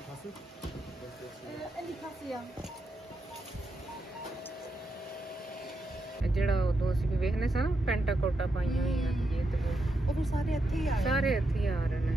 Kassel? in die Kasse, ja. ਜਿਹੜਾ ਉਦੋਂ ਅਸੀਂ ਵੀ ਵੇਖਨੇ ਸਾਂ ਨਾ ਪੈਂਟਾ ਕੋਟਾ ਪਾਈਆਂ ਹੋਈਆਂ ਸੀ ਇਹ ਤੇ ਉਹ ਫਿਰ ਸਾਰੇ ਇੱਥੇ ਹੀ ਆਏ ਸਾਰੇ ਇੱਥੇ ਹੀ ਆ ਰਹੇ ਨੇ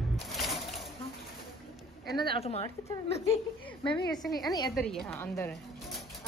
ਇਹਨਾਂ ਦੇ ਆਟੋਮਾਟ ਕਿੱਥੇ ਮੈਂ ਵੀ ਮੈਂ ਵੀ ਇਸੇ ਨਹੀਂ ਨਹੀਂ ਇੱਧਰ ਹੀ ਹੈ ਹਾਂ ਅੰਦਰ ਹੈ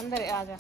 ਅੰਦਰ ਹੈ ਆ ਜਾ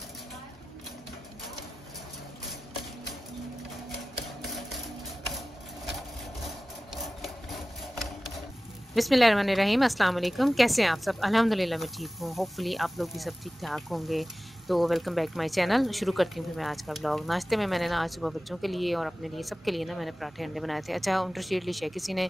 بسم اللہ الرحمن الرحیم، السلام علیکم، کیسے ہیں آپ سب؟ الحمدللہ میں ٹھیک ہوں۔ ہوپ فلی آپ لوگ بھی سب ٹھیک ٹھاک ہوں گے۔ تو ویلکم بیک مائی چینل شروع کرتی ہوں پھر میں آج کا بلاگ ناشتے میں میں نے نا آج صبح بچوں کے لیے اور اپنے لیے سب کے لیے نا میں نے پراٹھے انڈے بنائے تھے۔ اچھا انٹر شیٹ ہے کسی نے؟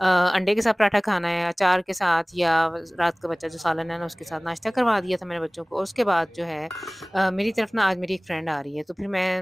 انڈے کے ساتھ پراٹھا کھانا ہے اچار کے ساتھ یا رات کا بچہ جو سالن ہے نا اس کے ساتھ ناشتہ کروا دیا تھا میں نے بچوں کو۔ اس کے بعد جو ہے میری طرف نا آج میری ایک فرینڈ آ رہی ہے۔ تو پھر میں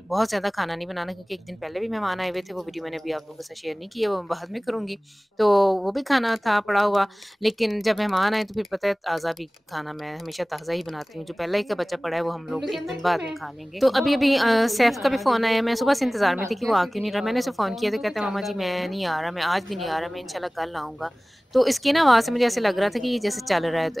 بہت زیادہ کھانا نہیں بنانا کیونکہ ایک دن پہلے بھی مہمان آئے ہوئے تھے وہ ویڈیو میں نے ابھی آپ لوگوں کے ساتھ شیئر نہیں کی ہے وہ بعد میں کروں گی۔ تو وہ بھی کھانا تھا پڑا ہوا۔ لیکن جب مہمان آئے تو پھر پتہ ہے تازہ بھی کھانا میں ہمیشہ تازہ ہی بناتی ہوں۔ جو پہلے ہی کا بچہ پڑا ہے وہ ہم لوگ ایک دن بعد میں کھا لیں گے۔ تو ابھی ابھی سیف کا بھی فون آیا۔ میں صبح سے انتظار میں تھی کہ وہ آ کیوں نہیں رہا۔ میں نے اسے فون کیا تو کہتے ہیں ماما جی میں نہیں آ رہا میں آج بھی نہیں آ رہا، میں انشاءاللہ کل آؤں گا۔ تو اس کی نا آواز سے مجھے ایسے لگ رہا تھا کہ یہ جیسے چل رہا ہے۔ تو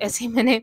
ایسے ہی میں نے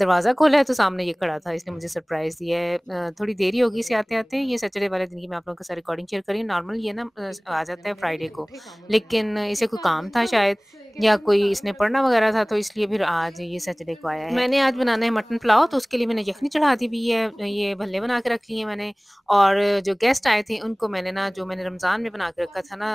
دروازہ کھولا ہے تو سامنے یہ کھڑا تھا۔ اس نے مجھے سرپرائز دیا ہے۔ تھوڑی دیری ہوگی اسے آتے آتے۔ یہ سیٹرڈے والے دن کی میں آپ لوگوں کے ساتھ ریکارڈنگ شیئر کری ہوں۔ نارمل یہ نا، آ جاتا ہے فرائیڈے کو۔ لیکن اسے کوئی کام تھا شاید۔ یا کوئی اس نے پڑھنا وغیرہ تھا تو اس لیے پھر آج یہ سیٹرڈے کو آیا ہے۔ میں نے آج بنانا ہے مٹن پلاؤ تو اس کے لیے میں نے یخنی چڑھا دی بھی ہے یہ بھلے بنا کے رکھ لیے ہیں میں نے۔ اور جو گیسٹ آئے تھے ان کو میں نے نا جو میں نے رمضان میں بنا کے رکھا تھا نا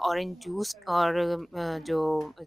اورنج جوس اور جو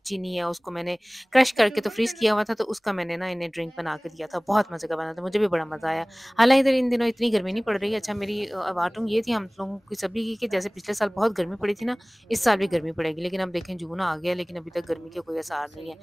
چینی ہے اس کو میں نے کرش کر کے تو فریز کیا ہوا تھا تو اس کا میں نے نا انہیں ڈرنک بنا کے دیا تھا۔ بہت مزے کا بنا تھا مجھے بھی بڑا مزہ آیا۔ حالانکہ ادھر ان دنوں اتنی گرمی نہیں پڑ رہی۔ ہے اچھا میری واٹنگ یہ تھی ہم لوگوں کی سبھی کی کہ جیسے پچھلے سال بہت گرمی پڑی تھی نا اس سال بھی گرمی پڑے گی۔ لیکن اب دیکھیں جون آ گیا لیکن ابھی تک گرمی کا کوئی اثار نہیں ہے۔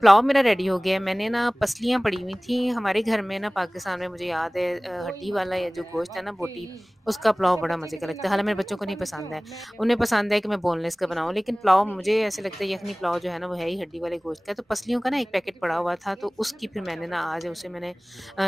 پلاؤ میرا ریڈی ہو گیا میں نے نا پسلیاں پڑی ہوئی تھیں۔ ہمارے گھر میں نا پاکستان میں مجھے یاد ہے ہڈی والا یا جو گوشت ہے نا بوٹی اس کا پلاؤ اچھا، بڑا مزے کا لگتا ہے۔ حالانکہ میرے بچوں کو نہیں پسند ہے۔ انہیں پسند ہے کہ میں بون لیس کا بناؤں۔ لیکن پلاؤ مجھے ایسے لگتا ہے یخنی پلاؤ جو ہے نا وہ ہے ہی ہڈی والے گوشت کا۔ تو پسلیوں کا نا ایک پیکٹ پڑا ہوا تھا۔ تو اس کی پھر میں نے نا آج اسے میں نے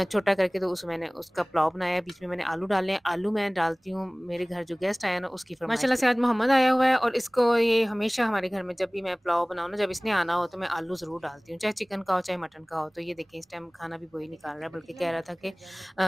چھوٹا کر کے تو اس میں نے اس کا پلاؤ بنایا۔ بیچ میں میں نے آلو ڈالے۔ آلو میں ڈالتی ہوں۔ میرے گھر جو گیسٹ آیا نا اس کی ماشاء اللہ سے آج محمد آیا ہوا ہے اور اس کو یہ ہمیشہ ہمارے گھر میں جب بھی میں پلاؤ بناؤں نا جب اس نے آنا ہو تو میں آلو ضرور ڈالتی ہوں چاہے چکن کا ہو چاہے مٹن کا ہو تو یہ دیکھیں اس ٹائم کھانا بھی وہی نکال رہا ہے بلکہ کہہ رہا تھا کہ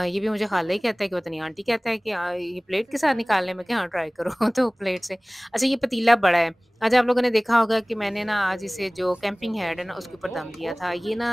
یہ بھی مجھے خالہ ہی کہتا ہے کہ پتہ نہیں آنٹی کہتا ہے کہ یہ پلیٹ کے ساتھ نکالنے میں کہ ہاں ٹرائی کرو تو پلیٹ سے۔ اچھا یہ پتیلا بڑا ہے۔ آج آپ لوگوں نے دیکھا ہوگا کہ میں نے نا آج اسے جو کیمپنگ ہیڈ ہے نا اس کے اوپر دم دیا تھا۔ یہ نا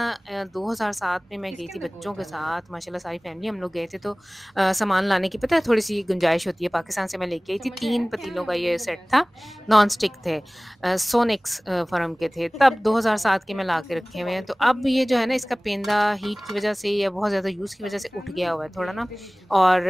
دو ہزار سات میں میں گئی تھی بچوں کے ساتھ ماشاء اللہ ساری فیملی ہم لوگ گئے تھے تو سامان لانے کی پتہ ہے تھوڑی سی گنجائش ہوتی ہے۔ پاکستان سے میں لے کے آئی تھی تین پتیلوں کا یہ سیٹ تھا نان اسٹک تھے سونکس فار محرم کے تھے۔ تب دو ہزار سات کے میں لا کے رکھے ہوئے ہیں۔ تو اب یہ جو ہے نا اس کا پیندا ہیٹ کی وجہ سے یا بہت زیادہ یوز کی وجہ سے اٹھ گیا ہوا ہے تھوڑا نا۔ اور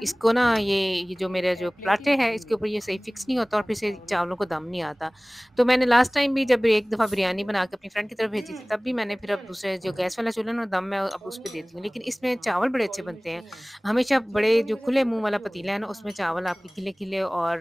اس کو نا یہ جو میرا جو پلاٹے ہے اس کے اوپر یہ صحیح فکس نہیں ہوتا اور پھر سے چاولوں کو دم نہیں آتا۔ تو میں نے لاسٹ ٹائم بھی جب ایک دفعہ بریانی بنا کے اپنی فرینڈ کی طرف بھیجی تھی تب بھی میں نے پھر اب دوسرے جو گیس والا چولہا نا دم میں اب اس پہ دیتی ہوں۔ لیکن اس میں چاول بڑے اچھے بنتے ہیں۔ ہمیشہ بڑے جو کھلے منہ والا پتیلا ہے نا اس میں چاول آپ کے کھلے کھلے اور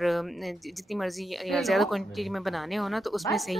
جتنی مرضی زیادہ کوانٹٹی میں بنانے ہو نا تو اس میں ایسے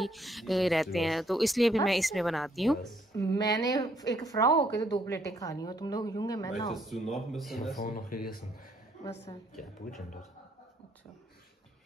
ہی رہتے ہیں۔ تو اس لیے بھی میں اس میں بناتی ہوں۔ میں نے ایک فرا ہو کے تو دو پلیٹیں کھا لی ہوں تم لوگ یوں گے میں نہ اچھا۔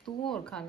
تو اور کھا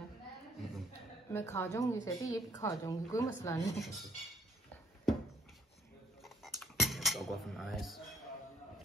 میں کھا جاؤں گی سیٹی یہ بھی کھا جاؤں گی کوئی مسئلہ نہیں۔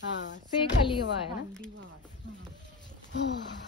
ہاں سیک علی ہوا ہے نا۔ ہاں،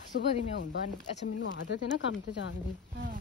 ਸੁਬਹ ਦੀ ਮੈਂ ਹੁਣ ਬਾਹਰ ਅੱਛਾ ਮੈਨੂੰ ਆਦਤ ਹੈ ਨਾ ਕੰਮ ਤੇ ਜਾਣ ਦੀ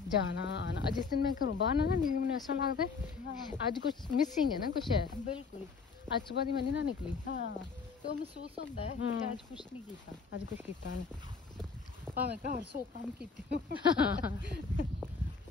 ਜਾਣਾ ਆਣਾ ਜਿਸ ਦਿਨ ਮੈਂ ਘਰੋਂ ਬਾਹਰ ਨਾ ਨਾ ਨਿਕਲੀ ਮੈਨੂੰ ਐਸਾ ਲੱਗਦਾ ਅੱਜ ਕੁਝ ਮਿਸਿੰਗ ਹੈ ਨਾ ਕੁਝ ਹੈ ਬਿਲਕੁਲ ਅੱਜ ਸੁਬਹ ਦੀ ਮੈਂ ਨਾ ਨਿਕਲੀ ਹਾਂ ਤੇ ਮਹਿਸੂਸ ਹੁੰਦਾ ਹੈ। ਕਿ ਅੱਜ ਕੁਝ ਨਹੀਂ ਕੀਤਾ ਅੱਜ ਕੁਝ ਕੀਤਾ ਨਹੀਂ ਭਾਵੇਂ ਘਰ ਸੌ ਕੰਮ ਕੀਤੇ।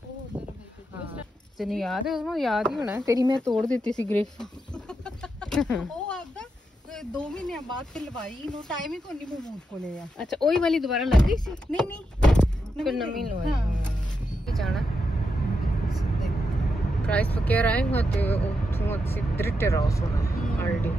ਉਹ ਉਧਰ ਮਿਲ ਤੈਨੂੰ ਯਾਦ ਹੈ ਉਹਨੂੰ ਯਾਦ ਹੀ ਹੋਣਾ ਤੇਰੀ ਮੈਂ ਤੋੜ ਦਿੱਤੀ ਸੀ ਗ੍ਰਿਫ ਉਹ دو مہینے بعد لوائی نو ٹائم ہی کو نہیں محمود کو لے اچھا اوہی والی دوبارہ لگ گئی سی نہیں نہیں پھر نمی لوائی جانا کرائس وغیرہ آئے ہاں تے اتھوں اچھی درٹے راس ہونا آلڈی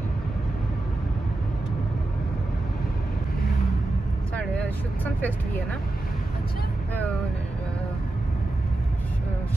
ساڑھے شتسن فیسٹ بھی ہے نا اچھا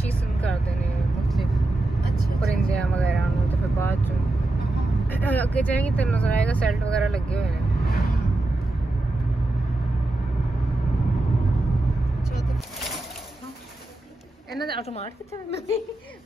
شیسن کر دینے مختلف پرندیاں وغیرہ نو تے پھر بعد چوں آگے جائیں گے تو نظر آئے گا سیلٹ وغیرہ لگے ہوئے ہیں چلو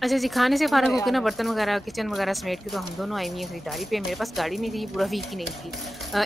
اچھا جی کھانے سے فارغ ہو کے نا برتن وغیرہ کچن وغیرہ سمیٹ کے تو ہم دونوں آئی ہوئی ہیں خریداری پہ۔ میرے پاس گاڑی نہیں تھی پورا ویک ہی نہیں تھی۔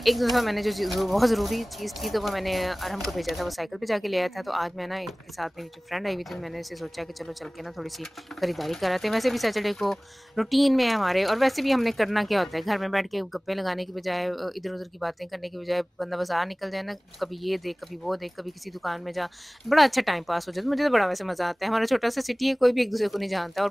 ایک دفعہ میں نے جو بہت ضروری چیز تھی تو وہ میں نے ارحم کو بھیجا تھا۔ وہ سائیکل پہ جا کے لے آیا تھا۔ تو آج میں نا ان کے ساتھ میری جو فرینڈ آئی ہوئی تھی، میں نے اسے سوچا کہ چلو، چل کے نا تھوڑی سی خریداری کراتے ہیں۔ ویسے بھی سیٹرڈے کو روٹین میں ہے ہمارے۔ اور ویسے بھی ہم نے کرنا کیا ہوتا ہے۔ گھر میں بیٹھ کے گپے لگانے کی بجائے، ادھر ادھر کی باتیں کرنے کی بجائے، بندہ بازار نکل جائے نا، کبھی یہ دیکھ، کبھی وہ دیکھ، کبھی کسی دکان میں جا۔ بڑا اچھا ٹائم پاس ہو جاتا مجھے تو بڑا ویسے مزہ آتا ہے۔ ہمارا چھوٹا سا سٹی ہے، کوئی بھی ایک دوسرے کو نہیں جانتا اور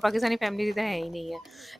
پاکستانی فیملیز ادھر ہے ہی نہیں ہے۔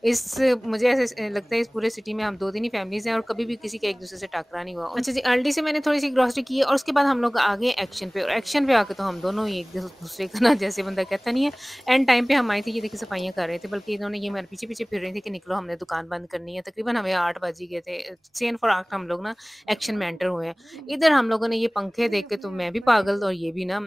اس مجھے ایسے لگتا ہے اس پورے سٹی میں ہم دو دن ہی فیملیز ہیں اور کبھی بھی کسی کا ایک دوسرے سے ٹاکرا نہیں ہوا۔ اچھا جی آلڈی سے میں نے تھوڑی سی گروسری کی ہے اور اس کے بعد ہم لوگ آگے ایکشن پہ، اور ایکشن پہ آ کے تو ہم دونوں ہی ایک دوسرے کا نا جیسے بندہ کہتا نہیں ہے۔ اینڈ ٹائم پہ ہم آئے تھے، یہ دیکھیں صفائیاں کر رہے تھے، بلکہ انہوں نے یہ ہمارے پیچھے پیچھے پھر رہے تھے کہ نکلو، ہم نے دکان بند کرنی ہے۔ تقریباً ہمیں آٹھ بجے گئے تھے۔ سین فور آٹھ ہم لوگ نا ایکشن میں انٹر ہوئے ہیں۔ ادھر ہم لوگوں نے یہ پنکھے دیکھ کے تو میں بھی پاگل اور یہ بھی نا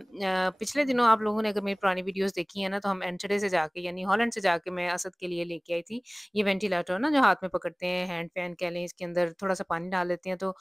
پچھلے دنوں آپ لوگوں نے اگر میری پرانی ویڈیوز دیکھی ہیں نا، تو ہم اینٹرے سے جا کے یعنی ہالینڈ سے جا کے میں اسد کے لیے لے کے آئی تھی۔ یہ وینٹیلیٹر نا، جو ہاتھ میں پکڑتے ہیں، ہینڈ فین کہہ لیں، اس کے اندر تھوڑا سا پانی ڈال لیتے ہیں تو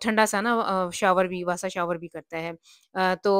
ٹھنڈا سا نا شاور بھی، واسا شاور بھی کرتا ہے۔ تو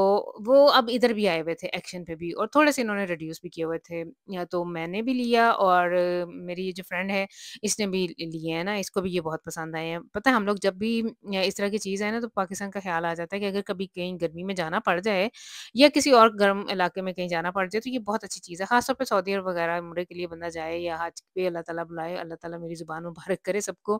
وہ اب ادھر بھی آئے ہوئے تھے، ایکشن پہ بھی، اور تھوڑے سے انہوں نے ریڈیوس بھی کیے ہوئے تھے۔ تو میں نے بھی لیا، اور میری جو فرینڈ ہے، اس نے بھی لیے ہیں نا۔ اس کو بھی یہ بہت پسند آئے ہیں۔ پتہ ہے، ہم لوگ جب بھی اس طرح کی چیز ہے نا، تو پاکستان کا خیال آ جاتا ہے کہ اگر کبھی کہیں گرمی میں جانا پڑ جائے، یا کسی کسی اور گرم علاقے میں کہیں جانا پڑ جائے تو یہ بہت اچھی چیز ہے خاص طور پہ سعودی عرب وغیرہ عمرے کے لیے بندہ جائے یا حج پہ اللہ تعالیٰ بلائے اللہ تعالیٰ میری زبان مبارک کرے سب کو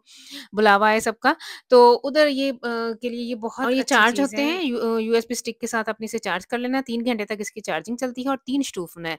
بلاوا ہے سب کا۔ تو ادھر یہ کے لیے یہ بہت اور یہ چارج ہوتے ہیں؟ یو ایس پی اسٹک کے ساتھ اپنے سے چارج کر لینا تین گھنٹے تک اس کی چارجنگ چلتی ہے اور تین اسٹوفن ہے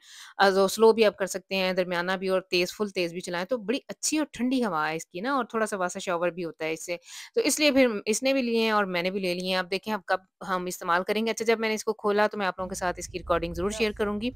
سلو بھی آپ کر سکتے ہیں درمیانہ بھی اور تیز فل تیز بھی چلائیں تو بڑی اچھی اور ٹھنڈی ہوا ہے اس کی نا اور تھوڑا سا واسا شاور بھی ہوتا ہے اس سے۔ تو اس لیے پھر اس نے بھی لیے ہیں اور میں نے بھی لے لیے ہیں۔ آپ دیکھیں اب کب ہم استعمال کریں گے۔ اچھا جب میں نے اس کو کھولا تو میں آپ لوگوں کے ساتھ اس کی ریکارڈنگ ضرور شیئر کروں گی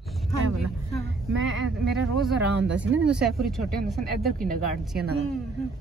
میں میرا روز راہ ہوندا سی نا جے سیفری چھوٹے ہوندے سن ادھر کی نگاہ سی انہاں دا۔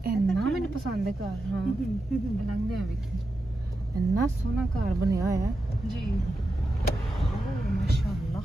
اے نا مینوں پسند ہے گھر ہاں۔ بلنگ دے ویکھ اتنا سونا گھر بنیا ہویا ہے۔ جی۔ ماشاءاللہ۔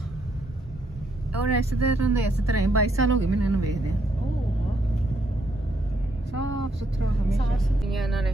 اور ایسے دے 22 سال ہو گئے میں انہاں ویکھ دے ہاں۔ صاف ستھرا ہمیشہ۔ صاف ستھرا۔ انہاں نے۔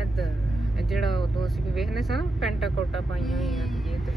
ادھر۔ ਜਿਹੜਾ ਉਦੋਂ ਅਸੀਂ ਵੀ ਵੇਖਨੇ ਸਾਂ ਨਾ ਪੈਂਟਾ ਕੋਟਾ ਪਾਈਆਂ ਹੋਈਆਂ ਤੇ ਇਹ ਤੇ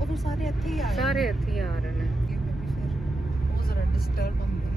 ਉਹ। ਫਿਰ ਸਾਰੇ ਇੱਥੇ ਹੀ ਆਏ ਸਾਰੇ ਇੱਥੇ ਹੀ ਆ ਰਹੇ ਨੇ। ਨੇ ਉਹ ਜ਼ਰਾ ਡਿਸਟਰਬ ਹੁੰਦੇ ਨੇ।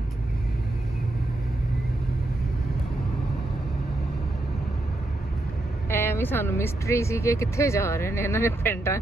ਐਵੇਂ ਸਾਨੂੰ ਮਿਸਟਰੀ ਸੀ ਕਿ ਕਿੱਥੇ ਜਾ ਰਹੇ ਨੇ ਇਹਨਾਂ ਨੇ ਪੈਂਟਾਂ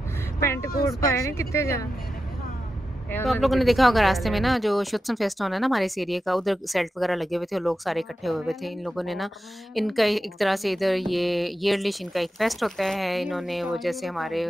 تو آپ لوگوں نے دیکھا ہوگا راستے میں نا جو شتسن فیسٹ ہونا ہے نا ہمارے اس ایریے کا ادھر سیلٹ وغیرہ لگے ہوئے تھے اور لوگ سارے اکٹھے ہوئے ہوئے تھے ان لوگوں نے نا ان کا ایک طرح سے ادھر یہ ایئرلیش ان کا ایک فیسٹ ہوتا ہے انہوں نے وہ جیسے ہمارے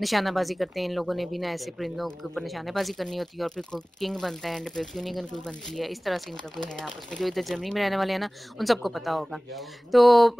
نشانہ بازی کرتے ہیں ان لوگوں نے بھی نا ایسے پرندوں کے اوپر نشانہ بازی کرنی ہوتی ہے اور پھر کنگ بنتا ہے اینڈ پھر کیونیگن کوئی بنتی ہے اس طرح سے ان کا کوئی ہے آپس میں جو ادھر جرمنی میں رہنے والے ہیں نا ان سب کو پتا ہوگا تو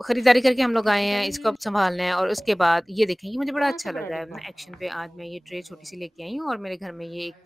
خریداری کر کے ہم لوگ آئے ہیں اس کو اب سنبھالنا ہے اور اس کے بعد یہ دیکھیں یہ مجھے بڑا اچھا لگ رہا ہے ایکشن پہ آج میں یہ ٹرے چھوٹی سی لے کے آئی ہوں اور میرے گھر میں یہ ایک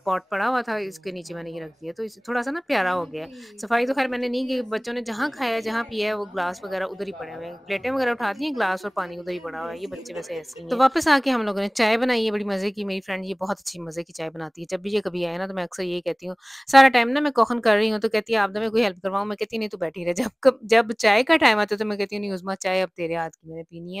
پاٹ پڑا ہوا تھا، اس کے نیچے میں نے یہ رکھ دیا، تو اس تھوڑا سا نا پیارا ہو گیا۔ صفائی تو خیر میں نے نہیں کی، بچوں نے جہاں کھایا، جہاں پیا ہے وہ گلاس وغیرہ ادھر ہی پڑے ہوئے ہیں۔ پلیٹیں وغیرہ اٹھا دی ہیں، گلاس اور پانی ادھر ہی پڑا ہوا ہے، یہ بچے ویسے ایسے تو واپس آ کے ہم لوگوں نے چائے بنائی ہے بڑی مزے کی، میری فرینڈ یہ بہت اچھی مزے کی چائے بناتی ہے۔ جب بھی یہ کبھی آئے نا، تو میں اکثر یہ کہتی ہوں، سارا ٹائم نا میں کوکن کر رہی ہوں، تو کہتی ہے، آپ نے میں کوئی ہیلپ کرواؤں؟ میں کہتی نہیں، تو بیٹھی رہے جب جب چائے کا ٹائم آتا ہے، تو میں کہتی ہوں، نہیں، عزما، چائے اب تیرے ہاتھ کی میں نے پینی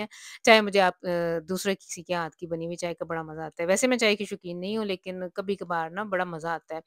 ہے۔ چائے مجھے آپ دوسرے کسی کے ہاتھ کی بنی ہوئی چائے کا بڑا مزہ آتا ہے۔ ویسے میں چائے کی شوقین نہیں ہوں، لیکن کبھی کبھار نا بڑا مزہ آتا ہے۔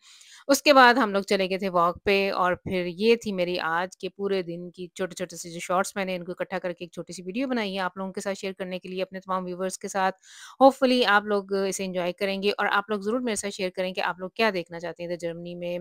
اس کے بعد ہم لوگ چلے گئے تھے واک پہ اور پھر یہ تھی میری آج کے پورے دن کی چھوٹے چھوٹے سے جو شارٹس میں نے ان کو اکٹھا کر کے ایک چھوٹی سی ویڈیو بنائی ہے آپ لوگوں کے ساتھ شیئر کرنے کے لیے اپنے تمام ویورس کے ساتھ۔ ہوپ فلی آپ لوگ اسے انجوائے کریں گے اور آپ لوگ ضرور میرے ساتھ شیئر کریں کہ آپ لوگ کیا دیکھنا چاہتے ہیں جرمنی میں۔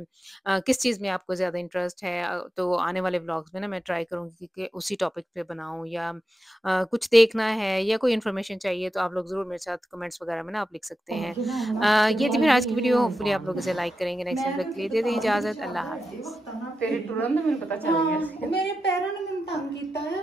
کس چیز میں آپ کو زیادہ انٹرسٹ ہے؟ تو آنے والے بلاگس میں نا میں ٹرائی کروں گی کہ اسی ٹاپک پہ بناؤں یا کچھ دیکھنا ہے یا کوئی انفارمیشن چاہیے تو آپ لوگ ضرور میرے ساتھ کمنٹس وغیرہ میں نا آپ لکھ سکتے ہیں۔ یہ تھی پھر آج کی ویڈیو ویڈیو ہوپفلی آپ لوگ اسے لائک کریں گے نیکسٹ ٹائم تک کے لیے؟ دے دیں اجازت اللہ حافظ۔ تیرے ٹرن میں پتہ چل گیا۔ ہاں، میرے پیروں نے میں تنگ کیتا ہے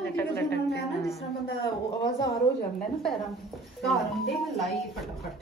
جس طرح بندہ آواز آ رہا ہو ਬੰਦਾ ہے نا پیروں ਜਾਂਦਾ ਹੈ ਨਾ ਪੈਰਾਂ میں لائی ਹੁੰਦੇ ਮੈਂ ਲਾਈ ਫਟਾਫਟ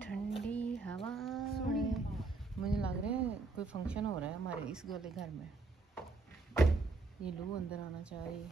ٹھنڈی ہوا مجھے لگ رہا ہے کوئی فنکشن ہو رہا ہے ہمارے اس گلے گھر میں یہ لو اندر آنا چاہ رہی ہے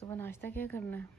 صبح ناشتہ کیا کرنا ہے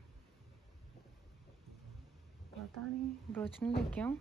پتہ نہیں بروچنی لے کے آؤں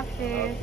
اللہ حافظ